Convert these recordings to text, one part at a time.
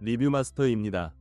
리뷰 마스터입니다.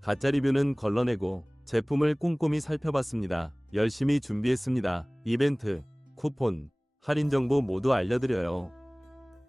가짜 리뷰는 걸러내고 제품을 꼼꼼히 살펴봤습니다. 열심히 준비했습니다. 이벤트, 쿠폰, 할인 정보 모두 알려드려요.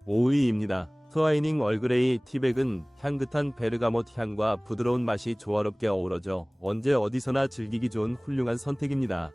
5위입니다. 트와이닝 얼그레이 티백은 향긋한 베르가못 향과 부드러운 맛이 조화롭게 어우러져 언제 어디서나 즐기기 좋은 훌륭한 선택입니다.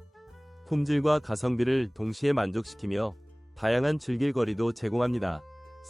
품질과 가성비를 동시에 만족시키며 다양한 즐길거리도 제공합니다.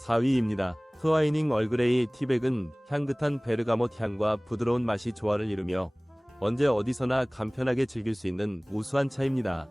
4위입니다. 트와이닝 얼그레이 티백은 향긋한 베르가못 향과 부드러운 맛이 조화를 이루며 언제 어디서나 간편하게 즐길 수 있는 우수한 차입니다.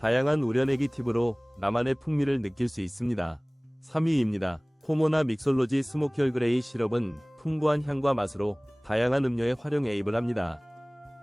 다양한 우려내기 팁으로 나만의 풍미를 느낄 수 있습니다. 3위입니다. 포모나 믹솔로지 스모키 얼그레이 시럽은 풍부한 향과 맛으로 다양한 음료에 활용 애입을 합니다.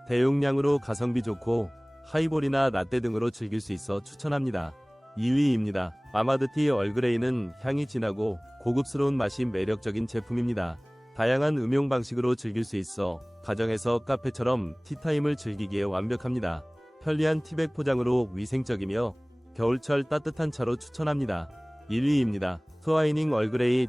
대용량으로 가성비 좋고 하이볼이나 라떼 등으로 즐길 수 있어 추천합니다. 2위입니다. 아마드티 얼그레이는 향이 진하고 고급스러운 맛이 매력적인 제품입니다. 다양한 음용 방식으로 즐길 수 있어 가정에서 카페처럼 티타임을 즐기기에 완벽합니다. 편리한 티백 포장으로 위생적이며 겨울철 따뜻한 차로 추천합니다. 1위입니다. 트와이닝 얼그레이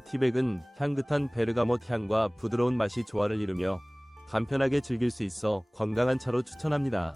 티백은 향긋한 베르가못 향과 부드러운 맛이 조화를 이루며 간편하게 즐길 수 있어 건강한 차로 추천합니다.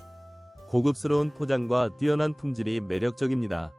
고급스러운 포장과 뛰어난 품질이 매력적입니다.